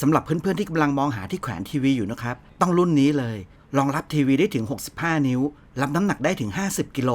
สำหรับเพื่อนๆที่กำลังมองหาที่แขวนทีวีอยู่นะครับ ต้องรุ่นนี้เลย รองรับทีวีได้ถึง 65 นิ้ว รับน้ำหนักได้ถึง 50 กิโล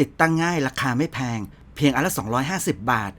ติดตั้งง่ายราคาไม่แพง เพียงอันละ 250 บาท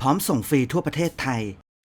พร้อมส่งฟรีทั่วประเทศไทย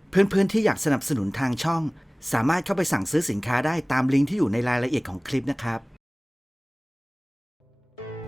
เพื่อนๆที่อยากสนับสนุนทางช่อง สามารถเข้าไปสั่งซื้อสินค้าได้ตามลิงก์ที่อยู่ในรายละเอียดของคลิปนะครับ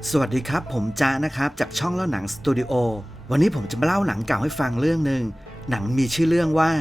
สวัสดีครับ ผมจ้านะครับ จากช่องเล่าหนังสตูดิโอ วันนี้ผมจะมาเล่าหนังเก่าให้ฟังเรื่องหนึ่ง หนังมีชื่อเรื่องว่า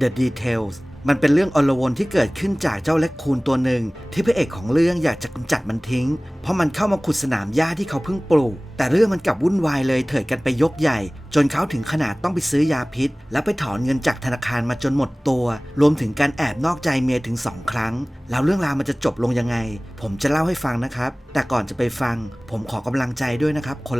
The Details มันเป็นเรื่องอลวนที่เกิดขึ้นจากเจ้าเล็กคูนตัวหนึ่ง ที่พระเอกของเรื่องอยากจะกำจัดมันทิ้ง เพราะมันเข้ามาขุดสนามหญ้าที่เขาเพิ่งปลูก แต่เรื่องมันกลับวุ่นวายเลยเถิดกันไปยกใหญ่ จนเขาถึงขนาดต้องไปซื้อยาพิษ แล้วไปถอนเงินจากธนาคารมาจนหมดตัว รวมถึงการแอบนอกใจเมียถึงสองครั้ง แล้วเรื่องราวมันจะจบลงยังไง ผมจะเล่าให้ฟังนะครับ แต่ก่อนจะไปฟัง ผมขอกำลังใจด้วยนะครับ คน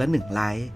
ละหนึ่งไลค์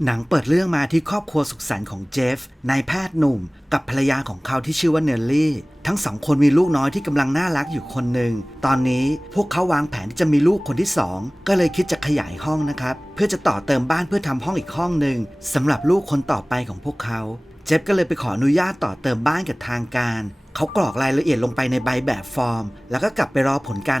หนังเปิดเรื่องมาที่ครอบครัวสุขสันต์ของเจฟ นายแพทย์หนุ่ม กับภรรยาของเขาที่ชื่อว่าเนลลี่ ทั้งสองคนมีลูกน้อยที่กำลังน่ารักอยู่คนหนึ่ง ตอนนี้พวกเขาวางแผนที่จะมีลูกคนที่สองก็เลยคิดจะขยายห้องนะครับ เพื่อจะต่อเติมบ้านเพื่อทำห้องอีกห้องหนึ่งสำหรับลูกคนต่อไปของพวกเขา เจฟก็เลยไปขออนุญาตต่อเติมบ้านกับทางการ เขากรอกรายละเอียดลงไปในใบแบบฟอร์ม แล้วก็กลับไปรอผลการ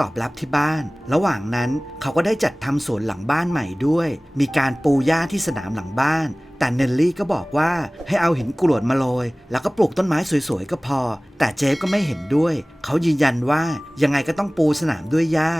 ตอบรับที่บ้าน ระหว่างนั้นเขาก็ได้จัดทำสวนหลังบ้านใหม่ด้วย มีการปูหญ้าที่สนามหลังบ้านแต่เนลลี่ก็บอกว่าให้เอาหินกรวดมาโรย แล้วก็ปลูกต้นไม้สวยๆก็พอ แต่เจฟก็ไม่เห็นด้วย เขายืนยันว่ายังไงก็ต้องปูสนามด้วยหญ้า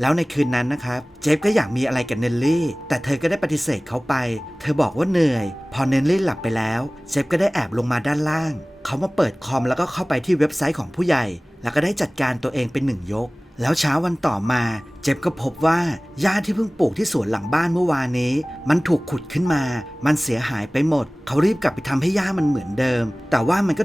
แล้วในคืนนั้นนะครับ เจฟก็อยากมีอะไรกับเนลลี่ แต่เธอก็ได้ปฏิเสธเขาไป เธอบอกว่าเหนื่อย พอเนลลี่หลับไปแล้ว เจฟก็ได้แอบลงมาด้านล่าง เขามาเปิดคอมแล้วก็เข้าไปที่เว็บไซต์ของผู้ใหญ่ แล้วก็ได้จัดการตัวเองเป็นหนึ่งยก แล้วเช้าวันต่อมา เจฟก็พบว่าหญ้าที่เพิ่งปลูกที่สวนหลังบ้านเมื่อวานนี้ มันถูกขุดขึ้นมา มันเสียหายไปหมด เขารีบกลับไปทำให้หญ้ามันเหมือนเดิม แต่ว่ามันก็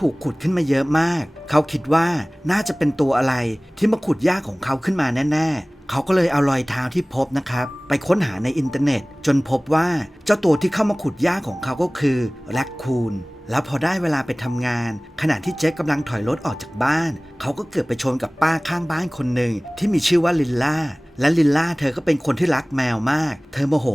ถูกขุดขึ้นมาเยอะมาก เขาคิดว่าน่าจะเป็นตัวอะไรที่มาขุดหญ้าของเขาขึ้นมาแน่ๆเขาก็เลยเอารอยเท้าที่พบนะครับ ไปค้นหาในอินเทอร์เน็ต จนพบว่าเจ้าตัวที่เข้ามาขุดหญ้าของเขาก็คือแรคคูนแล้วพอได้เวลาไปทำงาน ขณะที่เจฟกำลังถอยรถออกจากบ้าน เขาก็เกิดไปชนกับป้าข้างบ้านคนหนึ่งที่มีชื่อว่าลินล่า และลินล่าเธอก็เป็นคนที่รักแมวมาก เธอโมโห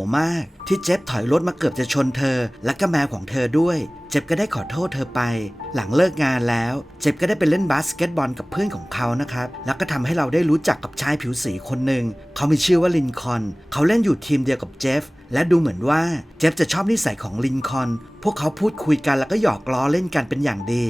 มาก ที่เจฟถอยรถมาเกือบจะชนเธอ และก็แมวของเธอด้วย เจฟก็ได้ขอโทษเธอไป หลังเลิกงานแล้ว เจฟก็ได้ไปเล่นบาสเกตบอลกับเพื่อนของเขานะครับ แล้วก็ทำให้เราได้รู้จักกับชายผิวสีคนหนึ่ง เขามีชื่อว่าลินคอน เขาเล่นอยู่ทีมเดียวกับเจฟ และดูเหมือนว่าเจฟจะชอบนิสัยของลินคอน พวกเขาพูดคุยกันแล้วก็หยอกล้อเล่นกันเป็นอย่างดี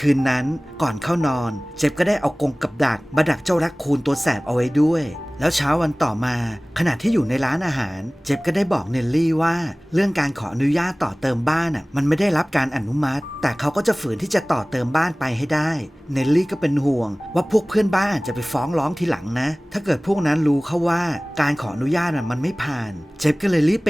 คืนนั้นก่อนเข้านอน เจฟก็ได้เอากรงกับดักมาดักเจ้ารักคูนตัวแสบเอาไว้ด้วย แล้วเช้าวันต่อมาขณะที่อยู่ในร้านอาหาร เจฟก็ได้บอกเนลลี่ว่า เรื่องการขออนุญาตต่อเติมบ้านอะมันไม่ได้รับการอนุมัติ แต่เขาก็จะฝืนที่จะต่อเติมบ้านไปให้ได้ เนลลี่ก็เป็นห่วง ว่าพวกเพื่อนบ้านจะไปฟ้องร้องทีหลังนะ ถ้าเกิดพวกนั้นรู้เขาว่า การขออนุญาตมันไม่ผ่าน เจฟก็เลยรีบไป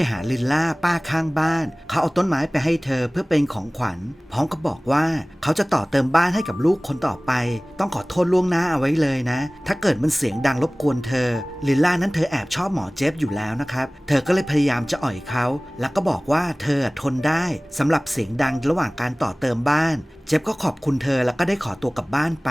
หาลินล่าป้าข้างบ้าน เขาเอาต้นไม้ไปให้เธอเพื่อเป็นของขวัญ พร้อมกับบอกว่าเขาจะต่อเติมบ้านให้กับลูกคนต่อไป ต้องขอโทษล่วงหน้าเอาไว้เลยนะ ถ้าเกิดมันเสียงดังรบกวนเธอลินล่านั้นเธอแอบชอบหมอเจฟอยู่แล้วนะครับ เธอก็เลยพยายามจะอ่อยเขา แล้วก็บอกว่าเธอทนได้สำหรับเสียงดังระหว่างการต่อเติมบ้าน เจฟก็ขอบคุณเธอแล้วก็ได้ขอตัวกลับบ้านไป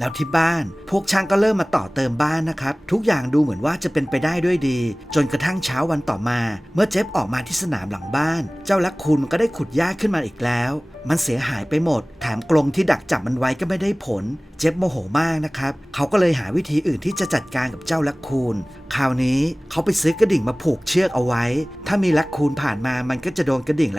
แล้วที่บ้าน พวกช่างก็เริ่มมาต่อเติมบ้านนะครับ ทุกอย่างดูเหมือนว่าจะเป็นไปได้ด้วยดี จนกระทั่งเช้าวันต่อมา เมื่อเจฟออกมาที่สนามหลังบ้าน เจ้าลักคุณก็ได้ขุดหญ้าขึ้นมาอีกแล้วมันเสียหายไปหมด แถมกรงที่ดักจับมันไว้ก็ไม่ได้ผล เจฟโมโหมากนะครับ เขาก็เลยหาวิธีอื่นที่จะจัดการกับเจ้าลักคูนคราวนี้เขาไปซื้อกระดิ่งมาผูกเชือกเอาไว้ ถ้ามีลักคูนผ่านมามันก็จะโดนกระดิ่งแ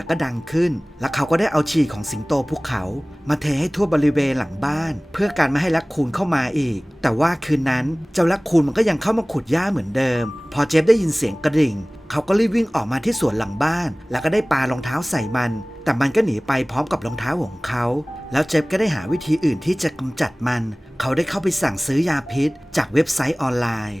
ล้วก็ดังขึ้น แล้วเขาก็ได้เอาฉี่ของสิงโตภูเขา มาเทให้ทั่วบริเวณหลังบ้าน เพื่อการไม่ให้ลักคูนเข้ามาอีก แต่ว่าคืนนั้นเจ้าลักคูนมันก็ยังเข้ามาขุดหญ้าเหมือนเดิม พอเจฟได้ยินเสียงกระดิ่ง เขาก็รีบวิ่งออกมาที่สวนหลังบ้าน แล้วก็ได้ปารองเท้าใส่มัน แต่มันก็หนีไปพร้อมกับรองเท้าของเขา แล้วเจฟก็ได้หาวิธีอื่นที่จะกำจัดมัน เขาได้เข้าไปสั่งซื้อยาพิษ จากเว็บไซต์ออนไลน์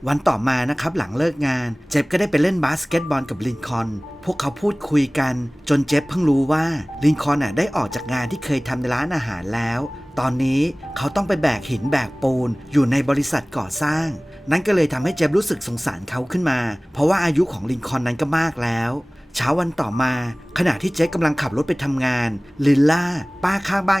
วันต่อมานะครับหลังเลิกงาน เจฟก็ได้ไปเล่นบาสเกตบอลกับลินคอน พวกเขาพูดคุยกัน จนเจฟเพิ่งรู้ว่าลินคอนน่ะได้ออกจากงานที่เคยทำในร้านอาหารแล้ว ตอนนี้เขาต้องไปแบกหินแบกปูน อยู่ในบริษัทก่อสร้าง นั่นก็เลยทำให้เจฟรู้สึกสงสารเขาขึ้นมา เพราะว่าอายุของลินคอนนั้นก็มากแล้ว เช้าวันต่อมา ขณะที่เจฟกำลังขับรถไปทำงาน ลินล่า ป้าข้างบ้าน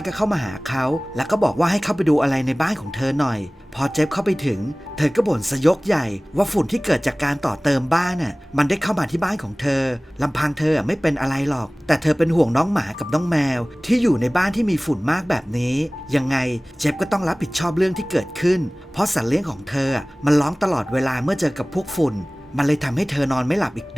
ก็เข้ามาหาเขา แล้วก็บอกว่าให้เข้าไปดูอะไรในบ้านของเธอหน่อย พอเจฟเข้าไปถึง เธอก็บ่นสยกใหญ่ ว่าฝุ่นที่เกิดจากการต่อเติมบ้านน่ะ มันได้เข้ามาที่บ้านของเธอลำพังเธอไม่เป็นอะไรหรอก แต่เธอเป็นห่วงน้องหมากับน้องแมว ที่อยู่ในบ้านที่มีฝุ่นมากแบบนี้ ยังไงเจฟก็ต้องรับผิดชอบเรื่องที่เกิดขึ้น เพราะสัตว์เลี้ยงของเธอมันร้องตลอดเวลาเมื่อเจอกับพวกฝุ่น มันเลยทำให้เธอนอนไม่หลับอีก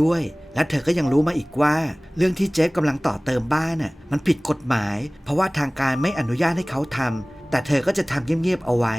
ด้วย และเธอก็ยังรู้มาอีกว่า เรื่องที่เจฟกำลังต่อเติมบ้านน่ะมันผิดกฎหมาย เพราะว่าทางการไม่อนุญาตให้เขาทำแต่เธอก็จะทำเงียบๆเอาไว้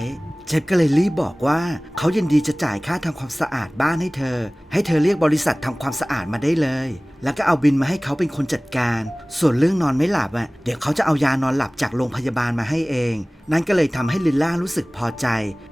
เจฟก็เลยรีบบอกว่า เขายินดีจะจ่ายค่าทำความสะอาดบ้านให้เธอ ให้เธอเรียกบริษัททำความสะอาดมาได้เลย แล้วก็เอาบินมาให้เขาเป็นคนจัดการ ส่วนเรื่องนอนไม่หลับอะเดี๋ยวเขาจะเอายานอนหลับจากโรงพยาบาลมาให้เอง นั่นก็เลยทำให้ลิลล่ารู้สึกพอใจ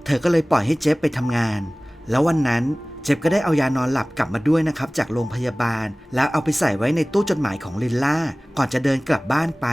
เธอก็เลยปล่อยให้เจฟไปทำงาน แล้ววันนั้น เจ็บก็ได้เอายานอนหลับกลับมาด้วยนะครับจากโรงพยาบาล แล้วเอาไปใส่ไว้ในตู้จดหมายของลินล่า ก่อนจะเดินกลับบ้านไป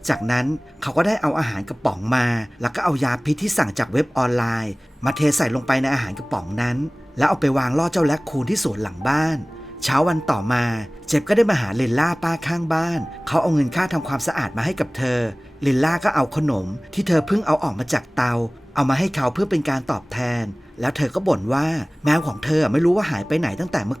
จากนั้นเขาก็ได้เอาอาหารกระป๋องมา แล้วก็เอายาพิษที่สั่งจากเว็บออนไลน์ มาเทใส่ลงไปในอาหารกระป๋องนั้น แล้วเอาไปวางล่อเจ้าแลคคูนที่สวนหลังบ้านเช้าวันต่อมา เจ็บก็ได้มาหาลินล่าป้าข้างบ้าน เขาเอาเงินค่าทำความสะอาดมาให้กับเธอ ลินล่าก็เอาขนม ที่เธอเพิ่งเอาออกมาจากเตา เอามาให้เขาเพื่อเป็นการตอบแทน แล้วเธอก็บ่นว่าแมวของเธอไม่รู้ว่าหายไปไหนตั้งแต่เมื่อ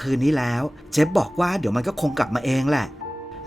คืนนี้แล้ว เจฟบอกว่าเดี๋ยวมันก็คงกลับมาเองแหละ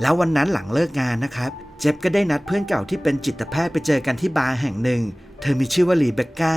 แล้ววันนั้นหลังเลิกงานนะครับ เจฟก็ได้นัดเพื่อนเก่าที่เป็นจิตแพทย์ไปเจอกันที่บาร์แห่งหนึ่ง เธอมีชื่อว่าลีเบคก้า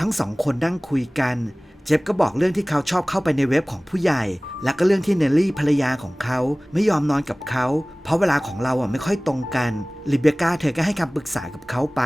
ทั้งสองคนนั่งคุยกัน เจฟก็บอกเรื่องที่เขาชอบเข้าไปในเว็บของผู้ใหญ่ แล้วก็เรื่องที่เนลลี่ภรรยาของเขาไม่ยอมนอนกับเขา เพราะเวลาของเราอะไม่ค่อยตรงกันลิเบกาเธอก็ให้คำปรึกษากับเขาไป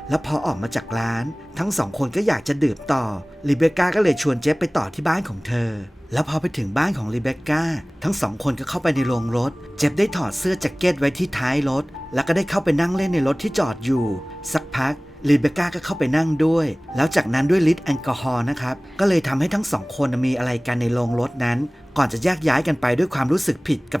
แล้วพอออกมาจากร้าน ทั้งสองคนก็อยากจะดื่มต่อลิเบกาก็เลยชวนเจฟไปต่อที่บ้านของเธอ แล้วพอไปถึงบ้านของลิเบก้าทั้งสองคนก็เข้าไปในโรงรถ เจฟได้ถอดเสื้อแจ็คเก็ตไว้ที่ท้ายรถ แล้วก็ได้เข้าไปนั่งเล่นในรถที่จอดอยู่ สักพัก ลีเบก้าก็เข้าไปนั่งด้วย แล้วจากนั้นด้วยฤทธิ์แอลกอฮอล์นะครับ ก็เลยทำให้ทั้งสองคนมีอะไรกันในโรงรถนั้น ก่อนจะแยกย้ายกันไปด้วยความรู้สึกผิดกับ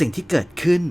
สิ่งที่เกิดขึ้น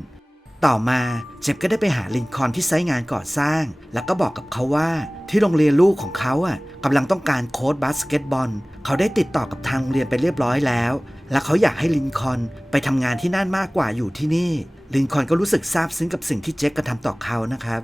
ต่อมาเจ็บก็ได้ไปหาลินคอนที่ไซต์งานก่อสร้าง แล้วก็บอกกับเขาว่าที่โรงเรียนลูกของเขาอะกำลังต้องการโค้ชบาสเกตบอล เขาได้ติดต่อกับทางโรงเรียนไปเรียบร้อยแล้ว และเขาอยากให้ลินคอนไปทำงานที่นั่นมากกว่าอยู่ที่นี่ลินคอนก็รู้สึกซาบซึ้งกับสิ่งที่เจคกระทำต่อเขานะครับ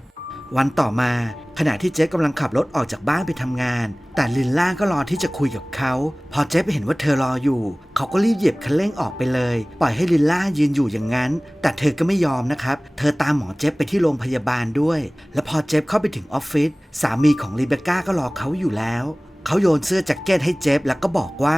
วันต่อมา ขณะที่เจฟกำลังขับรถออกจากบ้านไปทำงาน แต่ลินล่าก็รอที่จะคุยกับเขา พอเจฟเห็นว่าเธอรออยู่ เขาก็รีบเหยียบคันเร่งออกไปเลย ปล่อยให้ลินล่ายืนอยู่อย่างนั้น แต่เธอก็ไม่ยอมนะครับ เธอตามหมอเจฟไปที่โรงพยาบาลด้วย และพอเจฟเข้าไปถึงออฟฟิศสามีของรีเบคก้าก็รอเขาอยู่แล้ว เขาโยนเสื้อแจ็คเก็ตให้เจฟแล้วก็บอกว่า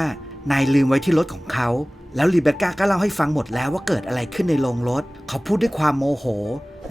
นายลืมไว้ที่รถของเขาแล้วลีเบคก้าก็เล่าให้ฟังหมดแล้วว่าเกิดอะไรขึ้นในโรงรถ เขาพูดด้วยความโมโห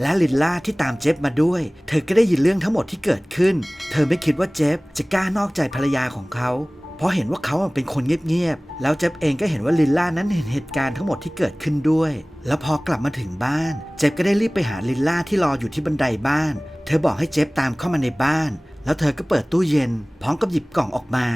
และลินล่าที่ตามเจฟมาด้วย เธอก็ได้ยินเรื่องทั้งหมดที่เกิดขึ้น เธอไม่คิดว่าเจฟจะกล้านอกใจภรรยาของเขา เพราะเห็นว่าเขาเป็นคนเงียบๆ แล้วเจฟเองก็เห็นว่าลินล่านั้นเห็นเหตุการณ์ทั้งหมดที่เกิดขึ้นด้วย แล้วพอกลับมาถึงบ้าน เจฟก็ได้รีบไปหาลินล่าที่รออยู่ที่บันไดบ้าน เธอบอกให้เจฟตามเข้ามาในบ้าน แล้วเธอก็เปิดตู้เย็น พร้อมกับหยิบกล่องออกมา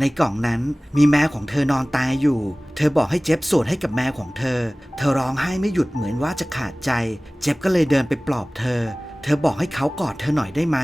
ในกล่องนั้นมีแมวของเธอนอนตายอยู่ เธอบอกให้เจฟสวดให้กับแมวของเธอ เธอร้องไห้ไม่หยุดเหมือนว่าจะขาดใจ เจฟก็เลยเดินไปปลอบเธอ เธอบอกให้เขากอดเธอหน่อยได้ไหม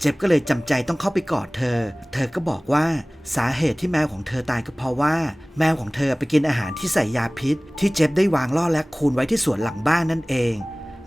เจฟก็เลยจำใจต้องเข้าไปกอดเธอ เธอก็บอกว่าสาเหตุที่แมวของเธอตายก็เพราะว่า แมวของเธอไปกินอาหารที่ใส่ยาพิษ ที่เจฟได้วางล่อและคูนไว้ที่สวนหลังบ้านนั่นเอง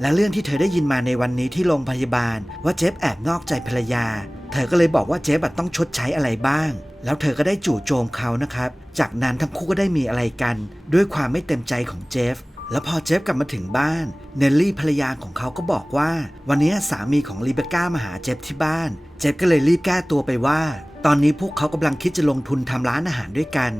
และเรื่องที่เธอได้ยินมาในวันนี้ที่โรงพยาบาล ว่าเจฟแอบนอกใจภรรยา เธอก็เลยบอกว่าเจฟอะต้องชดใช้อะไรบ้าง แล้วเธอก็ได้จู่โจมเขานะครับ จากนั้นทั้งคู่ก็ได้มีอะไรกัน ด้วยความไม่เต็มใจของเจฟ แล้วพอเจฟกลับมาถึงบ้าน เนลลี่ภรรยาของเขาก็บอกว่า วันนี้สามีของลีเบก้ามาหาเจฟที่บ้าน เจฟก็เลยรีบแก้ตัวไปว่า ตอนนี้พวกเขากำลังคิดจะลงทุนทำร้านอาหารด้วยกัน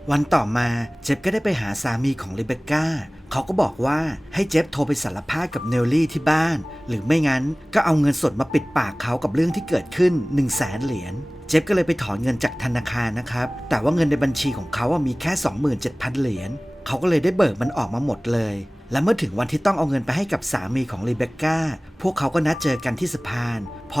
วันต่อมาเจฟก็ได้ไปหาสามีของลีเบก้าเขาก็บอกว่าให้เจฟโทรไปสารภาพกับเนลลี่ที่บ้าน หรือไม่งั้นก็เอาเงินสดมาปิดปากเขากับเรื่องที่เกิดขึ้น1นึ่งแสนเหรียญ เจฟก็เลยไปถอนเงินจากธนาคารนะครับ แต่ว่าเงินในบัญชีของเขาอะมีแค่ 27,000 เหรียญเขาก็เลยได้เบิกมันออกมาหมดเลย และเมื่อถึงวันที่ต้องเอาเงินไปให้กับสามีของรีเบคก้า พวกเขาก็นัดเจอกันที่สะพาน พอ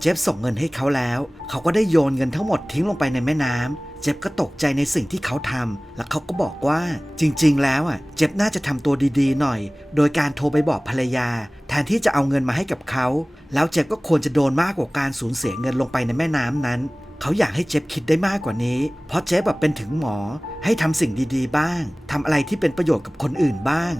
เจฟส่งเงินให้เขาแล้ว เขาก็ได้โยนเงินทั้งหมดทิ้งลงไปในแม่น้ำเจ็บก็ตกใจในสิ่งที่เขาทำ แล้วเขาก็บอกว่าจริง ๆ แล้วอะ เจ็บน่าจะทำตัวดีๆ หน่อย โดยการโทรไปบอกภรรยา แทนที่จะเอาเงินมาให้กับเขา แล้วเจ็บก็ควรจะโดนมากกว่าการสูญเสียเงินลงไปในแม่น้ำนั้น เขาอยากให้เจ็บคิดได้มากกว่านี้ เพราะเจ็บแบบเป็นถึงหมอ ให้ทำสิ่งดีๆ บ้างทำอะไรที่เป็นประโยชน์กับคนอื่นบ้าง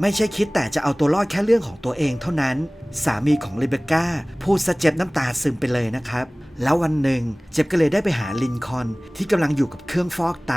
ไม่ใช่คิดแต่จะเอาตัวรอดแค่เรื่องของตัวเองเท่านั้น สามีของเรเบคก้าพูดซะเจ็บน้ำตาซึมไปเลยนะครับแล้ววันหนึ่งเจ็บก็เลยได้ไปหาลินคอนที่กำลังอยู่กับเครื่องฟอกไต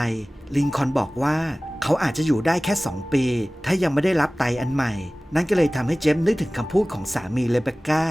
ลินคอนบอกว่า เขาอาจจะอยู่ได้แค่ 2 ปี ถ้ายังไม่ได้รับไตอันใหม่ นั่นก็เลยทำให้เจฟนึกถึงคำพูดของสามีเรเบคก้า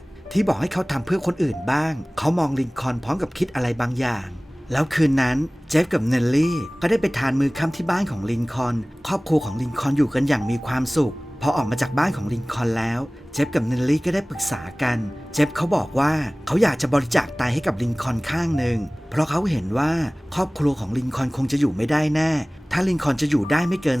ที่บอกให้เขาทำเพื่อคนอื่นบ้าง เขามองลินคอนพร้อมกับคิดอะไรบางอย่าง แล้วคืนนั้นเจฟกับเนลลี่ก็ได้ไปทานมือค่ำที่บ้านของลินคอนครอบครัวของลินคอนอยู่กันอย่างมีความสุขพอออกมาจากบ้านของลินคอนแล้ว เจฟกับเนลลี่ก็ได้ปรึกษากัน เจฟเขาบอกว่าเขาอยากจะบริจาคไตให้กับลินคอนข้างหนึ่ง เพราะเขาเห็นว่าครอบครัวของลินคอนคงจะอยู่ไม่ได้แน่ ถ้าลินคอนจะอยู่ได้ไม่เกิน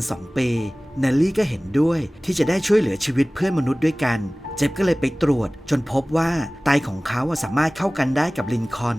2 ปี เนลลี่ก็เห็นด้วยที่จะได้ช่วยเหลือชีวิตเพื่อนมนุษย์ด้วยกัน เจฟก็เลยไปตรวจจนพบว่าไตของเขาสามารถเข้ากันได้กับลินคอน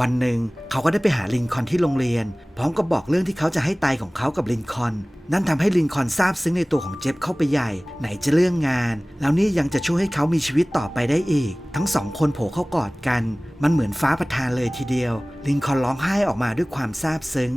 วันหนึ่งเขาก็ได้ไปหาลินคอนที่โรงเรียน พร้อมกับบอกเรื่องที่เขาจะให้ไตของเขากับลินคอน นั่นทำให้ลินคอนซาบซึ้งในตัวของเจฟเข้าไปใหญ่ ไหนจะเรื่องงาน แล้วนี่ยังจะช่วยให้เขามีชีวิตต่อไปได้อีก ทั้งสองคนโผล่เข้ากอดกัน มันเหมือนฟ้าประทานเลยทีเดียว ลินคอนร้องไห้ออกมาด้วยความซาบซึ้ง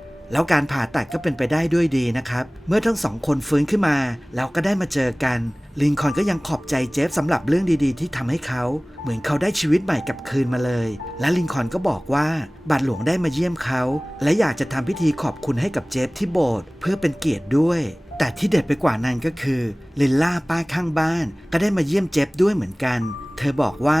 แล้วการผ่าตัดก็เป็นไปได้ด้วยดีนะครับ เมื่อทั้งสองคนฟื้นขึ้นมา แล้วก็ได้มาเจอกัน ลินคอนก็ยังขอบใจเจฟสำหรับเรื่องดีๆ ที่ทำให้เขา เหมือนเขาได้ชีวิตใหม่กลับคืนมาเลย และลินคอนก็บอกว่าบาทหลวงได้มาเยี่ยมเขา และอยากจะทำพิธีขอบคุณให้กับเจฟที่โบสถ์เพื่อเป็นเกียรติด้วยแต่ที่เด็ดไปกว่านั้นก็คือลินล่าป้าข้างบ้าน ก็ได้มาเยี่ยมเจฟด้วยเหมือนกัน เธอบอกว่า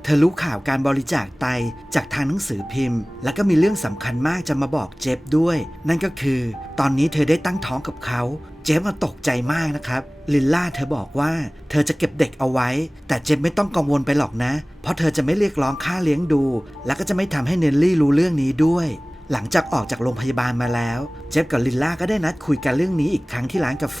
เธอรู้ข่าวการบริจาคไตจากทางหนังสือพิมพ์ แล้วก็มีเรื่องสำคัญมากจะมาบอกเจฟด้วย นั่นก็คือ ตอนนี้เธอได้ตั้งท้องกับเขา เจฟมาตกใจมากนะครับ ลินล่าเธอบอกว่า เธอจะเก็บเด็กเอาไว้ แต่เจฟไม่ต้องกังวลไปหรอกนะ เพราะเธอจะไม่เรียกร้องค่าเลี้ยงดู และก็จะไม่ทำให้เนลลี่รู้เรื่องนี้ด้วย หลังจากออกจากโรงพยาบาลมาแล้ว เจฟกับลินล่าก็ได้นัดคุยกันเรื่องนี้อีกครั้งที่ร้านกาแฟ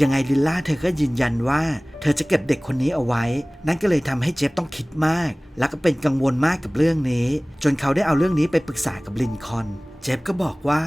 ยังไงลินล่าเธอก็ยืนยันว่า เธอจะเก็บเด็กคนนี้เอาไว้ นั่นก็เลยทำให้เจฟต้องคิดมาก แล้วก็เป็นกังวลมากกับเรื่องนี้ จนเขาได้เอาเรื่องนี้ไปปรึกษากับลินคอน เจฟก็บอกว่า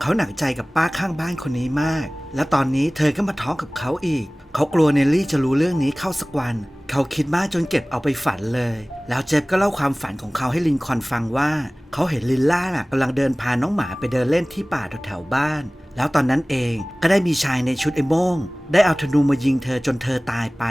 เขาหนักใจกับป้าข้างบ้านคนนี้มาก และตอนนี้เธอก็มาท้องกับเขาอีก เขากลัวเนลลี่จะรู้เรื่องนี้เข้าสักวัน เขาคิดมากจนเก็บเอาไปฝันเลย แล้วเจฟก็เล่าความฝันของเขาให้ลินคอนฟังว่า เขาเห็นลินล่าน่ะกำลังเดินพาน้องหมาไปเดินเล่นที่ป่าแถวๆบ้าน แล้วตอนนั้นเองก็ได้มีชายในชุดไอ้โม่ง ได้เอาธนูมายิงเธอจนเธอตายไป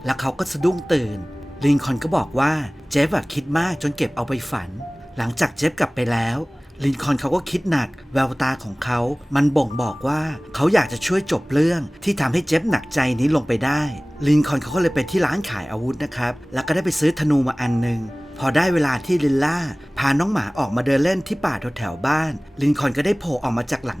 แล้วเขาก็สะดุ้งตื่น ลินคอนก็บอกว่าเจฟคิดมากจนเก็บเอาไปฝัน หลังจากเจฟกลับไปแล้วลินคอนเขาก็คิดหนัก แววตาของเขา มันบ่งบอกว่า เขาอยากจะช่วยจบเรื่องที่ทำให้เจฟหนักใจนี้ลงไปได้ ลินคอนเขาก็เลยไปที่ร้านขายอาวุธนะครับ แล้วก็ได้ไปซื้อธนูมาอันหนึ่งพอได้เวลาที่ลินล่า พาน้องหมาออกมาเดินเล่นที่ป่าแถวๆบ้าน ลินคอนก็ได้โผล่ออกมาจากหลัง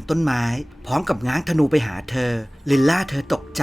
ต้นไม้ พร้อมกับง้างธนูไปหาเธอ ลินล่าเธอตกใจ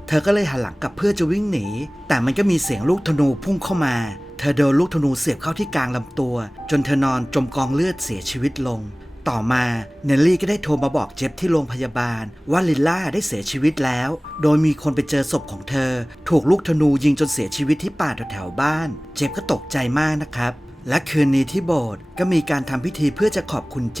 เธอก็เลยหันหลังกลับเพื่อจะวิ่งหนี แต่มันก็มีเสียงลูกธนูพุ่งเข้ามา เธอโดนลูกธนูเสียบเข้าที่กลางลำตัว จนเธอนอนจมกองเลือดเสียชีวิตลง ต่อมาเนลลี่ก็ได้โทรมาบอกเจฟที่โรงพยาบาล ว่าลิลล่าได้เสียชีวิตแล้ว โดยมีคนไปเจอศพของเธอ ถูกลูกธนูยิงจนเสียชีวิตที่ป่าแถวๆบ้าน เจฟก็ตกใจมากนะครับ และคืนนี้ที่โบสถ์ ก็มีการทำพิธีเพื่อจะขอบคุณเจ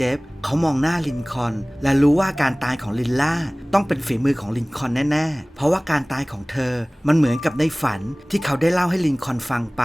ฟเขามองหน้าลินคอน และรู้ว่าการตายของลินล่าต้องเป็นฝีมือของลินคอนแน่ๆ เพราะว่าการตายของเธอ มันเหมือนกับในฝันที่เขาได้เล่าให้ลินคอนฟังไป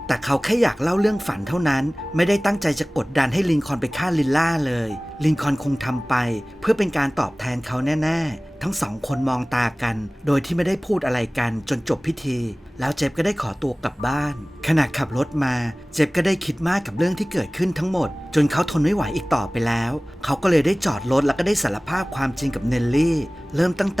แต่เขาแค่อยากเล่าเรื่องฝันเท่านั้น ไม่ได้ตั้งใจจะกดดันให้ลินคอนไปฆ่าลินล่าเลย ลินคอนคงทำไป เพื่อเป็นการตอบแทนเขาแน่ๆ ทั้งสองคนมองตากัน โดยที่ไม่ได้พูดอะไรกันจนจบพิธี แล้วเจฟก็ได้ขอตัวกลับบ้าน ขณะขับรถมา เจฟก็ได้คิดมากกับเรื่องที่เกิดขึ้นทั้งหมด จนเขาทนไม่ไหวอีกต่อไปแล้ว เขาก็เลยได้จอดรถแล้วก็ได้สารภาพความจริงกับเนลลี่ เริ่มตั้งแ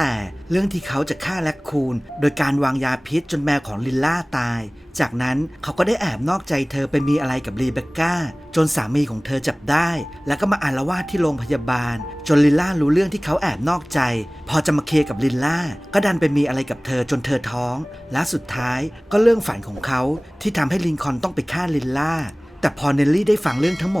ต่เรื่องที่เขาจะฆ่าแลคคูนโดยการวางยาพิษจนแมวของลินล่าตาย จากนั้นเขาก็ได้แอบนอกใจเธอไปมีอะไรกับรีเบคก้า จนสามีของเธอจับได้ แล้วก็มาอาละวาดที่โรงพยาบาล จนลินล่ารู้เรื่องที่เขาแอบนอกใจ พอจะมาเคลียร์กับลินล่า ก็ดันไปมีอะไรกับเธอจนเธอท้อง และสุดท้ายก็เรื่องฝันของเขาที่ทำให้ลินคอนต้องไปฆ่าลินล่า แต่พอเนลลี่ได้ฟังเรื่องทั้งหม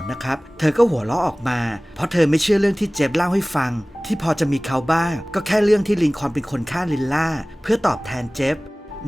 ดนะครับ เธอก็หัวเราะออกมา เพราะเธอไม่เชื่อเรื่องที่เจฟเล่าให้ฟัง ที่พอจะมีเขาบ้าง ก็แค่เรื่องที่ลินคอนเป็นคนฆ่าลินล่า เพื่อตอบแทนเจฟ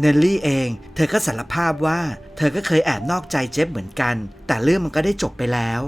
เนลลี่เอง เธอก็สารภาพว่า เธอก็เคยแอบนอกใจเจฟเหมือนกัน แต่เรื่องมันก็ได้จบไปแล้ว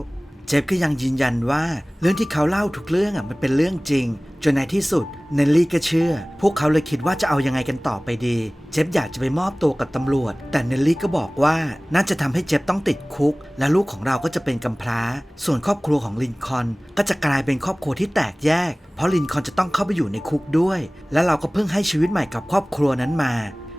เจฟก็ยังยืนยันว่าเรื่องที่เขาเล่าทุกเรื่องอะมันเป็นเรื่องจริง จนในที่สุดเนลลี่ก็เชื่อ พวกเขาเลยคิดว่าจะเอายังไงกันต่อไปดี เจฟอยากจะไปมอบตัวกับตำรวจ แต่เนลลี่ก็บอกว่าน่าจะทำให้เจฟต้องติดคุก และลูกของเราก็จะเป็นกำพร้า ส่วนครอบครัวของลินคอนก็จะกลายเป็นครอบครัวที่แตกแยก เพราะลินคอนจะต้องเข้าไปอยู่ในคุกด้วย และเราก็เพิ่งให้ชีวิตใหม่กับครอบครัวนั้นมา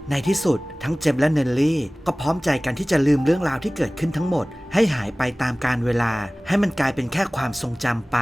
ในที่สุดทั้งเจมและเนลลี่ ก็พร้อมใจกันที่จะลืมเรื่องราวที่เกิดขึ้นทั้งหมด ให้หายไปตามกาลเวลา ให้มันกลายเป็นแค่ความทรงจำไป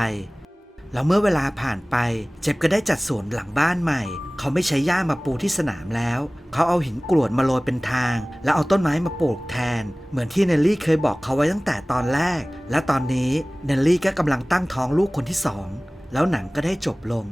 แล้วเมื่อเวลาผ่านไป เจ็บก็ได้จัดสวนหลังบ้านใหม่ เขาไม่ใช้หญ้ามาปูที่สนามแล้ว เขาเอาหินกรวดมาโรยเป็นทาง แล้วเอาต้นไม้มาปลูกแทน เหมือนที่เนลลี่เคยบอกเขาไว้ตั้งแต่ตอนแรก และตอนนี้เนลลี่ก็กำลังตั้งท้องลูกคนที่สองแล้วหนังก็ได้จบลง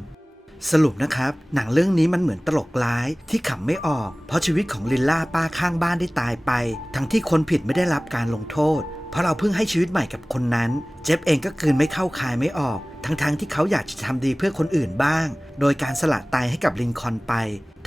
สรุปนะครับ หนังเรื่องนี้มันเหมือนตลกร้ายที่ขำไม่ออก เพราะชีวิตของลินล่าป้าข้างบ้านได้ตายไป ทั้งที่คนผิดไม่ได้รับการลงโทษ เพราะเราเพิ่งให้ชีวิตใหม่กับคนนั้น เจฟเองก็กลืนไม่เข้าคายไม่ออก ทั้งๆทที่เขาอยากจะทำดีเพื่อคนอื่นบ้าง โดยการสละตายให้กับลินคอนไป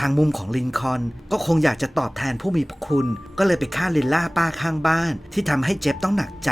ทางมุมของลินคอนก็คงอยากจะตอบแทนผู้มีพระคุณ ก็เลยไปฆ่าลินล่าป้าข้างบ้าน ที่ทำให้เจฟต้องหนักใจ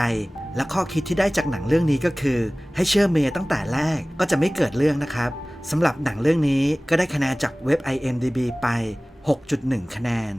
และข้อคิดที่ได้จากหนังเรื่องนี้ก็คือ ให้เชื่อเมย์ตั้งแต่แรกก็จะไม่เกิดเรื่องนะครับ สำหรับหนังเรื่องนี้ก็ได้คะแนนจากเว็บ IMDB ไป 6.1 คะแนน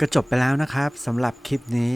ก็จบไปแล้วนะครับสำหรับคลิปนี้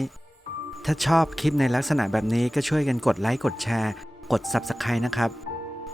ถ้าชอบคลิปในลักษณะแบบนี้ก็ช่วยกันกดไลค์กดแชร์ กด Subscribe นะครับ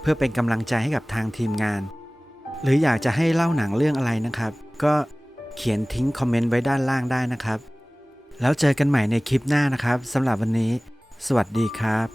เพื่อเป็นกำลังใจให้กับทางทีมงาน หรืออยากจะให้เล่าหนังเรื่องอะไรนะครับ ก็เขียนทิ้งคอมเมนต์ไว้ด้านล่างได้นะครับ แล้วเจอกันใหม่ในคลิปหน้านะครับสำหรับวันนี้ สวัสดีครับ